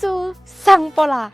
ซูซังโปลา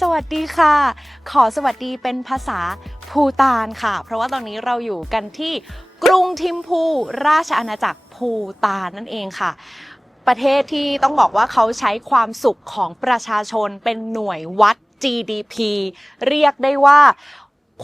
สวัสดีค่ะ ขอสวัสดีเป็นภาษาภูตานค่ะ เพราะว่าตอนนี้เราอยู่กันที่กรุงทิมพูราชอาณาจักรภูตานนั่นเองค่ะ ประเทศที่ต้องบอกว่าเขาใช้ความสุขของประชาชนเป็นหน่วยวัด GDP เรียกได้ว่า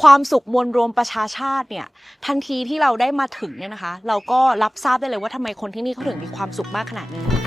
ความสุขมวลรวมประชาชาติเนี่ยทันทีที่เราได้มาถึงเนี่ยนะคะ เราก็รับทราบได้เลยว่าทำไมคนที่นี่เขาถึงมีความสุขมากขนาดนี้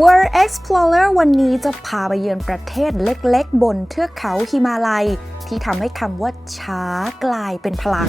World Explorer วันนี้จะพาไปเยือนประเทศเล็กๆ บนเทือกเขาฮิมาลัย ที่ทำให้คำว่าช้ากลายเป็นพลัง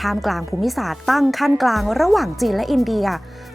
ท่ามกลางภูมิศาสตร์ตั้งขั้นกลางระหว่างจีนและอินเดีย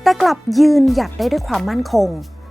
แต่กลับยืนหยัดได้ด้วยความมั่นคง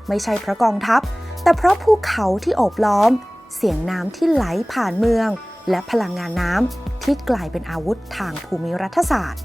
ไม่ใช่เพราะกองทัพ แต่เพราะภูเขาที่โอบล้อม เสียงน้ำที่ไหลผ่านเมือง และพลังงานน้ำที่กลายเป็นอาวุธทางภูมิรัฐศาสตร์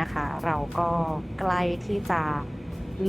นะคะ เราก็ใกล้ที่จะ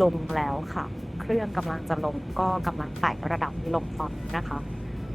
ลงแล้วค่ะ เครื่องกำลังจะลงก็กำลังไต่ระดับลงตอนนี้นะคะ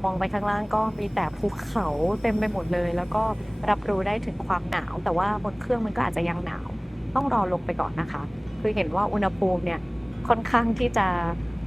มองไปข้างล่างก็มีแต่ภูเขาเต็มไปหมดเลย แล้วก็รับรู้ได้ถึงความหนาว แต่ว่าบนเครื่องมันก็อาจจะยังหนาว ต้องรอลงไปก่อนนะคะ คือเห็นว่าอุณหภูมิเนี่ยค่อนข้างที่จะ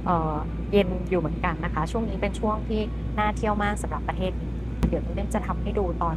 เเย็นอยู่เหมือนกันนะคะ ช่วงนี้เป็นช่วงที่น่าเที่ยวมากสำหรับประเทศนี้เดี๋ยวเล่นจะทำให้ดูตอน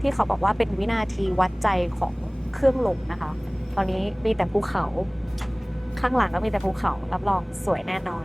ที่เขาบอกว่าเป็นวินาทีวัดใจของ เครื่องลงนะคะ ตอนนี้มีแต่ภูเขา ข้างหลังก็มีแต่ภูเขา รับรองสวยแน่นอน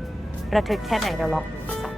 ระทึกแค่ไหนเดี๋ยวลองดูค่ะ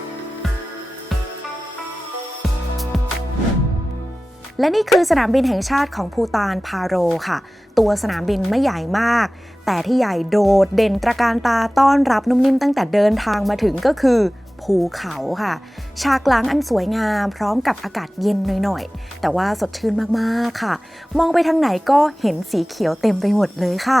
และนี่คือสนามบินแห่งชาติของภูตานพาโรค่ะ ตัวสนามบินไม่ใหญ่มาก แต่ที่ใหญ่โดดเด่นตระการตาต้อนรับนุ่มนิ่มตั้งแต่เดินทางมาถึงก็คือภูเขาค่ะ ฉากหลังอันสวยงามพร้อมกับอากาศเย็นหน่อยๆ แต่ว่าสดชื่นมากๆค่ะ มองไปทางไหนก็เห็นสีเขียวเต็มไปหมดเลยค่ะ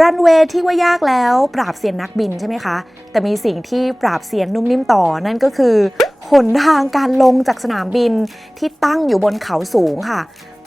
รันเวย์ที่ว่ายากแล้ว ปราบเซียนนักบินใช่ไหมคะ แต่มีสิ่งที่ปราบเซียนนุ่มนิ่มต่อนั่นก็คือ หนทางการลงจากสนามบินที่ตั้งอยู่บนเขาสูงค่ะ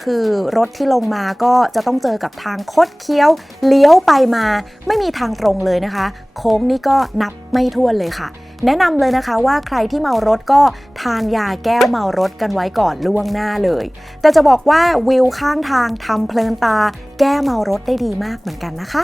คือรถที่ลงมาก็จะต้องเจอกับทางคดเคี้ยว เลี้ยวไปมา ไม่มีทางตรงเลยนะคะ โค้งนี่ก็นับไม่ถ้วนเลยค่ะ แนะนำเลยนะคะว่าใครที่เมารถก็ทานยาแก้วเมารถกันไว้ก่อนล่วงหน้าเลย แต่จะบอกว่าวิวข้างทางทำเพลินตา แก้เมารถได้ดีมากเหมือนกันนะคะ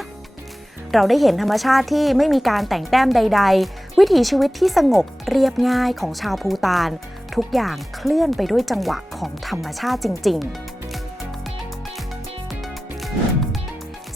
เราได้เห็นธรรมชาติที่ไม่มีการแต่งแต้มใด ๆ วิถีชีวิตที่สงบเรียบง่ายของชาวภูตาน ทุกอย่างเคลื่อนไปด้วยจังหวะของธรรมชาติจริง ๆ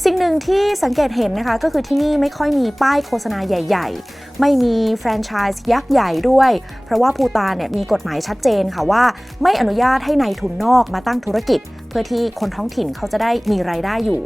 สิ่งหนึ่งที่สังเกตเห็นนะคะก็คือที่นี่ไม่ค่อยมีป้ายโฆษณาใหญ่ ๆ ไม่มีแฟรนไชส์ยักษ์ใหญ่ด้วย เพราะว่าภูตานเนี่ยมีกฎหมายชัดเจนค่ะว่า ไม่อนุญาตให้ในายทุนนอกมาตั้งธุรกิจ เพื่อที่คนท้องถิ่นเขาจะได้มีรายได้อยู่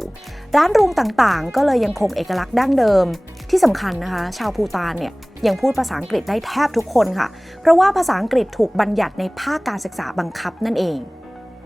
ร้านรวงต่างๆ ก็เลยยังคงเอกลักษณ์ดั้งเดิม ที่สำคัญนะคะ ชาวภูตานเนี่ยยังพูดภาษาอังกฤษได้แทบทุกคนค่ะ เพราะว่าภาษาอังกฤษถูกบัญญัติในภาคการศึกษาบังคับนั่นเอง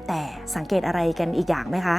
แต่สังเกตอะไรกันอีกอย่างไหมคะ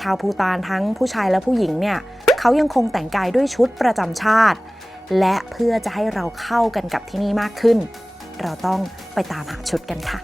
ชาวภูตานทั้งผู้ชายและผู้หญิงเนี่ยเขายังคงแต่งกายด้วยชุดประจำชาติ และเพื่อจะให้เราเข้ากันกับที่นี่มากขึ้น เราต้องไปตามหาชุดกันค่ะ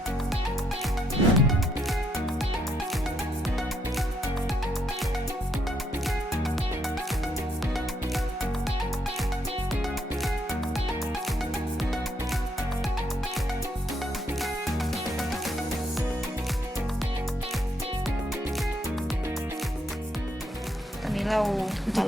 นนี้เรา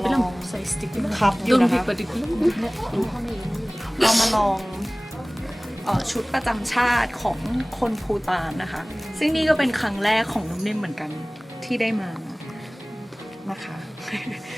มาลองครับอยู่นะคะเรามาลองเอ่อชุดประจำชาติของคนภูตานนะคะ ซึ่งนี่ก็เป็นครั้งแรกของน้องนิ่มเหมือนกันที่ได้มานะคะ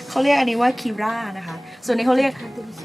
เขาเรียกอันนี้ว่าคิร่านะคะ ส่วนนี้เขาเรียก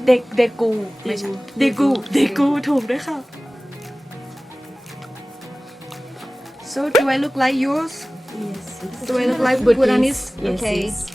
เดกเดกูไม่ใช่เดกูเดกูถูกด้วยค่ะ so do I look like yours Yes. do I look like Bhutanese Yes, okay yes.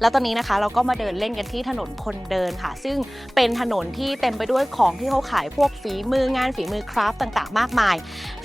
แล้วตอนนี้นะคะเราก็มาเดินเล่นกันที่ถนนคนเดินค่ะ ซึ่งเป็นถนนที่เต็มไปด้วยของที่เขาขายพวกฝีมืองานฝีมือคราฟต์ต่างๆ มากมาย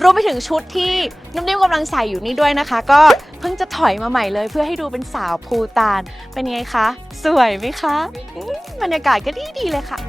รวมไปถึงชุดที่นุ่มนิ่มกำลังใส่อยู่นี่ด้วยนะคะ ก็เพิ่งจะถอยมาใหม่เลย เพื่อให้ดูเป็นสาวภูตานเป็นไงคะ สวยไหมคะอืมบรรยากาศก็ดีดีๆเลยค่ะ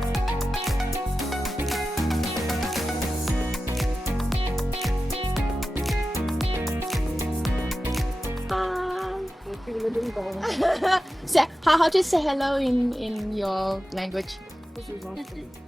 Say, how, how to say hello in, in your language?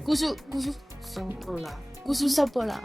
Gusu, gusu, gusu sabola.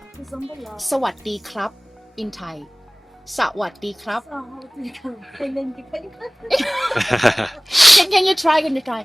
สวัสดีครับ in Thai สวัสดีครับ can, can you try can you try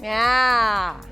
Yeah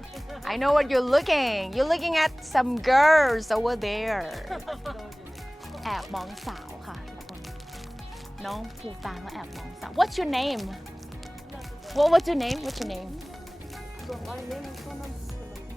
I know what you're looking you're looking at some girls over there แอบมองสาวค่ะทุกคนน้องภูตานก็แอบมองสาว What's your name What What's your name What's your name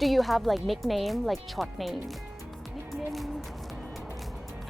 Do you have like nickname like short name nickname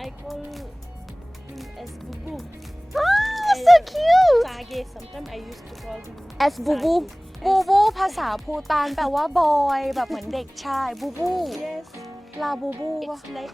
I call him as Bubu. Oh so cute Sage. Sometimes I used to call him as บูบู Sage. บูบูภาษาภูตานแปลว่าบอยแบบเหมือนเด็กชาย บูบู Yes, ลาบูบูปะ it's like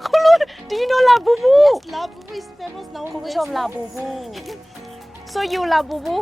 เขารู้ Do you know ลาบูบู La Bubu is famous now. คุณผู้ชมลาบูบู so you ลาบูบู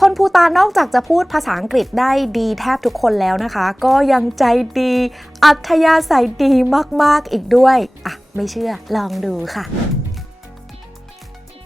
คนภูตานนอกจากจะพูดภาษาอังกฤษได้ดีแทบทุกคนแล้วนะคะ ก็ยังใจดี อัธยาศัยดีมากๆอีกด้วย อะ ไม่เชื่อลองดูค่ะ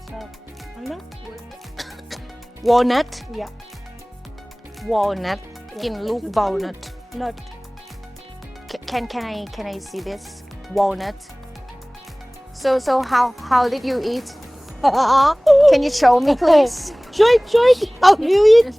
So, Anna? walnut Yeah, walnut กินลูก walnut not. Ca- can can I can I see this walnut? So so how how did you eat? Can you show me please? Show it, show it. How you eat?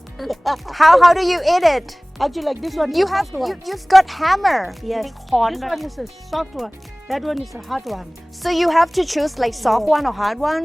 How how do you eat it? Actually, like this one. is You a have soft one. you, you've got hammer. Yes. มีค้อน This ด้วย one is a soft one. That one is a hard one. So you have to choose like soft Yeah. one or hard one?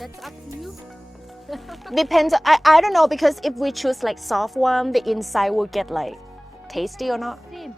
that's up to you Depends. I I don't know because if we choose like soft one, the inside will get like tasty or not. Same.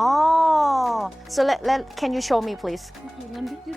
Oh, so let let can you show me please?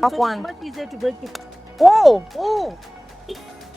Soft So one. It's much easier to break it. Whoa! Oh,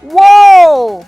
Whoa!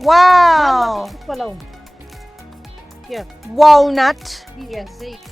Wow! Palau. Yeah. Walnut. Yes.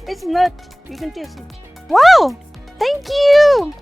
It's nut. You can taste it. Wow! Thank you.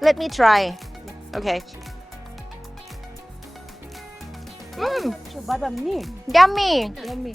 Let me try. Okay. Mm, So, badam ni. yummy. Yummy.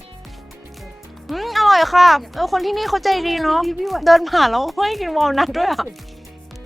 อืมอร่อยค่ะเออคนที่นี่เขาใจดีเนาะ Review it. เดินผ่านแล้วให้กินวอลนัทด้วยอะ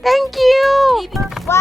Thank you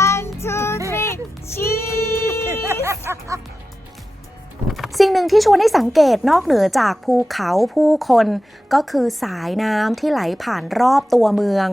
one two three cheese สิ่งหนึ่งที่ชวนให้สังเกตนอกเหนือจากภูเขาผู้คน ก็คือสายน้ำที่ไหลผ่านรอบตัวเมือง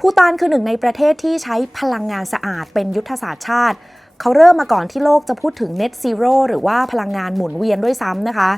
ภูตานคือหนึ่งในประเทศที่ใช้พลังงานสะอาดเป็นยุทธศาสตร์ชาติ เขาเริ่มมาก่อนที่โลกจะพูดถึง Net Zero หรือว่าพลังงานหมุนเวียนด้วยซ้ำนะคะ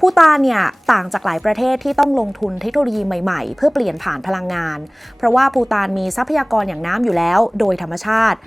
ภูตานเนี่ยต่างจากหลายประเทศที่ต้องลงทุนเทคโนโลยีใหม่ๆ เพื่อเปลี่ยนผ่านพลังงาน เพราะว่าภูตานมีทรัพยากรอย่างน้ำอยู่แล้ว โดยธรรมชาติ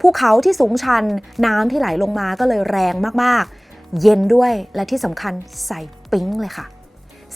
ภูเขาที่สูงชันน้ำที่ไหลลงมาก็เลยแรงมากๆ เย็นด้วยและที่สำคัญใส่ปิ๊งเลยค่ะ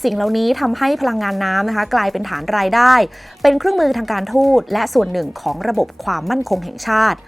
สิ่งเหล่านี้ทำให้พลังงานน้ำนะคะ กลายเป็นฐานรายได้ เป็นเครื่องมือทางการทูตและส่วนหนึ่งของระบบความมั่นคงแห่งชาติ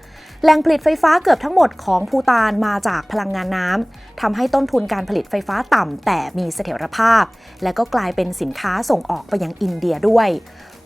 แหล่งผลิตไฟฟ้าเกือบทั้งหมดของภูตานมาจากพลังงานน้ำทำให้ต้นทุนการผลิตไฟฟ้าต่ำแต่มีเสถียรภาพ และก็กลายเป็นสินค้าส่งออกไปยังอินเดียด้วย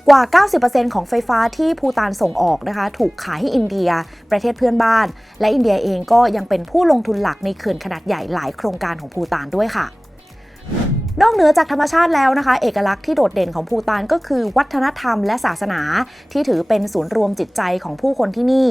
กว่า 90%ของไฟฟ้าที่ภูตานส่งออกนะคะ ถูกขายให้อินเดีย ประเทศเพื่อนบ้าน และอินเดียเองก็ยังเป็นผู้ลงทุนหลักในเขื่อนขนาดใหญ่หลายโครงการของภูตานด้วยค่ะนอกเหนือจากธรรมชาติแล้วนะคะ เอกลักษณ์ที่โดดเด่นของภูตานก็คือวัฒนธรรมและศาสนา ที่ถือเป็นศูนย์รวมจิตใจของผู้คนที่นี่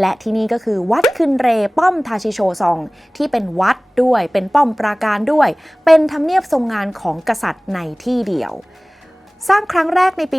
และที่นี่ก็คือวัดคึนเรป้อมทาชิโชซอง ที่เป็นวัดด้วยเป็นป้อมปราการด้วย เป็นทำเนียบทรงงานของกษัตริย์ในที่เดียว สร้างครั้งแรกในปี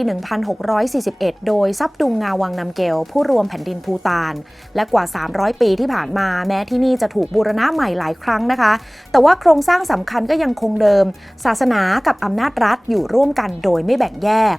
1641 โดยซับดุงงาวังนำเกล ผู้รวมแผ่นดินภูตาน และกว่า 300 ปีที่ผ่านมาแม้ที่นี่จะถูกบูรณะใหม่หลายครั้งนะคะ แต่ว่าโครงสร้างสำคัญก็ยังคงเดิม ศาสนากับอำนาจรัฐอยู่ร่วมกันโดยไม่แบ่งแยก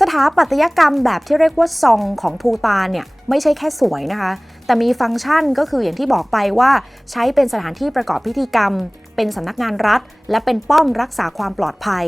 สถาปัตยกรรมแบบที่เรียกว่าซองของภูตานเนี่ยไม่ใช่แค่สวยนะคะ แต่มีฟังก์ชันก็คืออย่างที่บอกไปว่า ใช้เป็นสถานที่ประกอบพิธีกรรมเป็นสำนักงานรัฐ และเป็นป้อมรักษาความปลอดภัย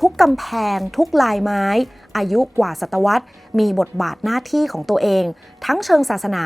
ทุกกำแพง ทุกลายไม้ อายุกว่าศตวรรษ มีบทบาทหน้าที่ของตัวเอง ทั้งเชิงศาสนา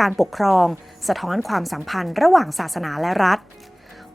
การปกครอง สะท้อนความสัมพันธ์ระหว่างศาสนาและรัฐ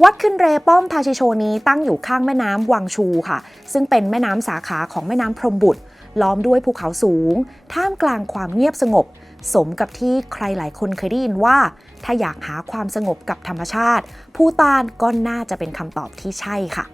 วัดขึ้นเรป้อมทาชิโชนี้ตั้งอยู่ข้างแม่น้ำวังชูค่ะ ซึ่งเป็นแม่น้ำสาขาของแม่น้ำพรมบุตร ล้อมด้วยภูเขาสูง ท่ามกลางความเงียบสงบ สมกับที่ใครหลายคนเคยได้ยินว่า ถ้าอยากหาความสงบกับธรรมชาติ ภูตานก็น่าจะเป็นคำตอบที่ใช่ค่ะ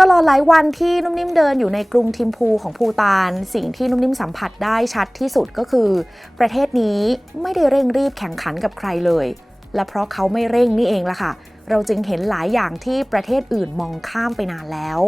ตลอดหลายวันที่นุ่มนิ่มเดินอยู่ในกรุงทิมพูของภูตาน สิ่งที่นุ่มนิ่มสัมผัสได้ชัดที่สุดก็คือ ประเทศนี้ไม่ได้เร่งรีบแข่งขันกับใครเลย และเพราะเขาไม่เร่งนี่เองล่ะค่ะ เราจึงเห็นหลายอย่างที่ประเทศอื่นมองข้ามไปนานแล้ว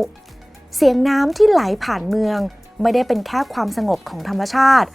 เสียงน้ำที่ไหลผ่านเมืองไม่ได้เป็นแค่ความสงบของธรรมชาติ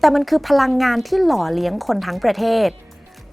แต่มันคือพลังงานที่หล่อเลี้ยงคนทั้งประเทศ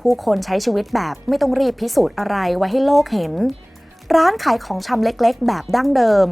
ผู้คนใช้ชีวิตแบบไม่ต้องรีบพิสูจน์อะไรไว้ให้โลกเห็น ร้านขายของชำเล็กๆ แบบดั้งเดิม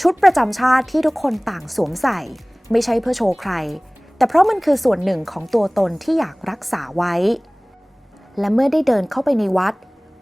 ชุดประจำชาติที่ทุกคนต่างสวมใส่ ไม่ใช่เพื่อโชว์ใคร แต่เพราะมันคือส่วนหนึ่งของตัวตนที่อยากรักษาไว้ และเมื่อได้เดินเข้าไปในวัด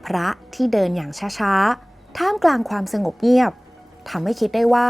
พระที่เดินอย่างช้าๆ ท่ามกลางความสงบเงียบทำให้คิดได้ว่า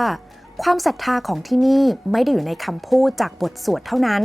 ความศรัทธาของที่นี่ไม่ได้อยู่ในคำพูดจากบทสวดเท่านั้น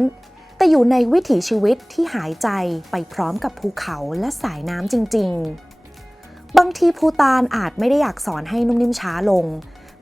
แต่อยู่ในวิถีชีวิตที่หายใจไปพร้อมกับภูเขาและสายน้ำจริง ๆ บางทีภูตานอาจไม่ได้อยากสอนให้นุ่มนิ่มช้าลง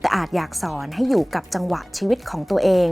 แต่อาจอยากสอนให้อยู่กับจังหวะชีวิตของตัวเอง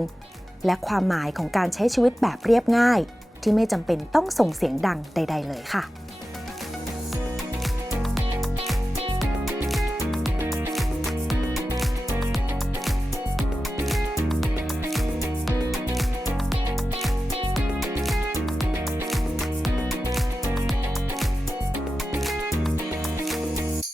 และความหมายของการใช้ชีวิตแบบเรียบง่าย ที่ไม่จำเป็นต้องส่งเสียงดังใด ๆ เลยค่ะ